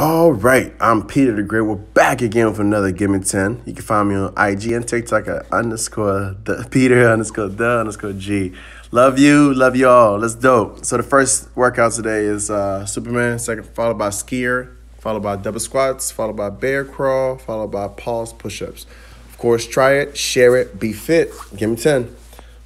All right, I'm Peter the Great. We're back again with another Give Me 10. You can find me on IG and TikTok at underscore the Peter underscore the underscore G. Love you, love you all. Let's dope. So the first workout today is uh, Superman, second followed by skier, followed by double squats, followed by bear crawl, followed by pause push-ups. Of course, try it, share it, be fit. Give me 10.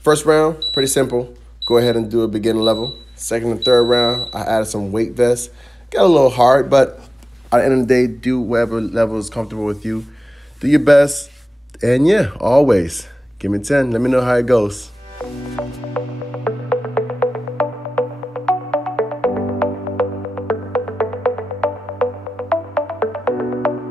First round, pretty simple. Go ahead and do a beginner level. Second and third round, I added some weight vests. Got a little hard, but at the end of the day, do whatever level is comfortable with you. Do your best. And yeah, always give me 10. Let me know how it goes.